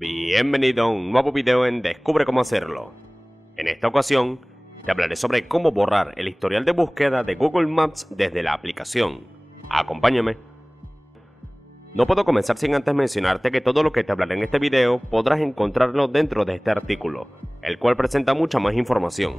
Bienvenido a un nuevo video en Descubre cómo hacerlo. En esta ocasión, te hablaré sobre cómo borrar el historial de búsqueda de Google Maps desde la aplicación. Acompáñame. No puedo comenzar sin antes mencionarte que todo lo que te hablaré en este video podrás encontrarlo dentro de este artículo, el cual presenta mucha más información.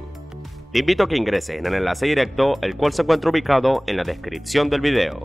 Te invito a que ingreses en el enlace directo, el cual se encuentra ubicado en la descripción del video.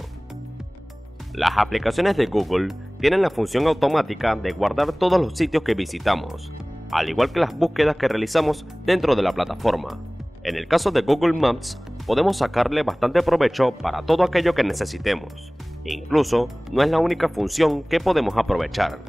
Las aplicaciones de Google tienen la función automática de guardar todos los sitios que visitamos, al igual que las búsquedas que realizamos dentro de la plataforma. En el caso de Google Maps, podemos sacarle bastante provecho para todo aquello que necesitemos. Incluso, no es la única función que podemos aprovechar.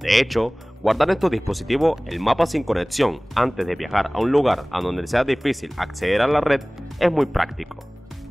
De hecho, guardar en tu dispositivo el mapa sin conexión antes de viajar a un lugar a donde sea difícil acceder a la red es muy práctico.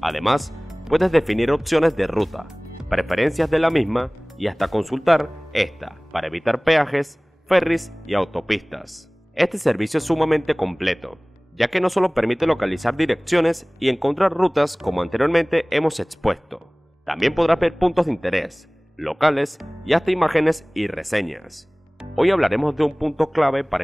Además, puedes definir opciones de ruta, preferencias de la misma y hasta consultar esta para evitar peajes, ferries y autopistas. Este servicio es sumamente completo, ya que no solo permite localizar direcciones y encontrar rutas como anteriormente hemos expuesto, también podrás ver puntos de interés, locales y hasta imágenes y reseñas. Hoy hablaremos de un punto clave para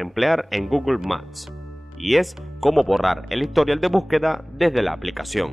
emplear en Google Maps, y es cómo borrar el historial de búsqueda desde la aplicación.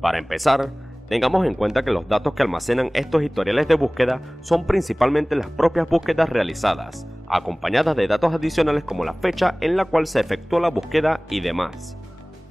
Para empezar, Tengamos en cuenta que los datos que almacenan estos historiales de búsqueda son principalmente las propias búsquedas realizadas, acompañadas de datos adicionales como la fecha en la cual se efectuó la búsqueda y demás.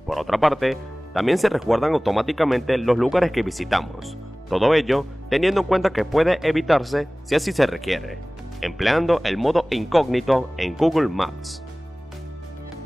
Por otra parte, también se resguardan automáticamente los lugares que visitamos, todo ello teniendo en cuenta que puede evitarse si así se requiere, empleando el modo incógnito en Google Maps.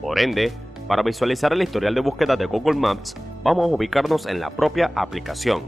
Por ende, para visualizar el historial de búsqueda de Google Maps, vamos a ubicarnos en la propia aplicación.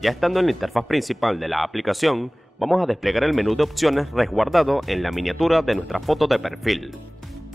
Ya estando en la interfaz principal de la aplicación, vamos a desplegar el menú de opciones resguardado en la miniatura de nuestra foto de perfil.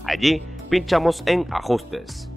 Allí pinchamos en Ajustes.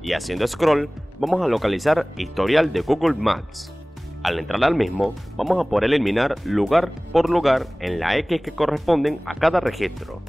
Y haciendo scroll, vamos a localizar Historial de Google Maps. Al entrar al mismo, vamos a poder eliminar lugar por lugar en la X que corresponden a cada registro,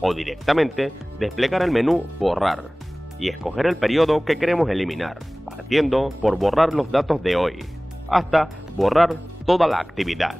o directamente desplegar el menú Borrar y escoger el periodo que queremos eliminar, partiendo por borrar los datos de hoy, hasta borrar toda la actividad.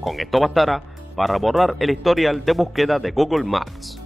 Con esto bastará para borrar el historial de búsqueda de Google Maps.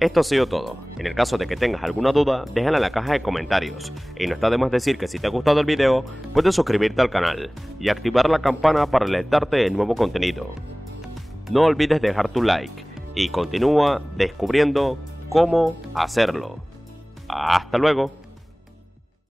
Esto ha sido todo. En el caso de que tengas alguna duda, déjala en la caja de comentarios. Y no está de más decir que si te ha gustado el video, puedes suscribirte al canal y activar la campana para alertarte de nuevo contenido. No olvides dejar tu like y continúa descubriendo cómo hacerlo. Hasta luego.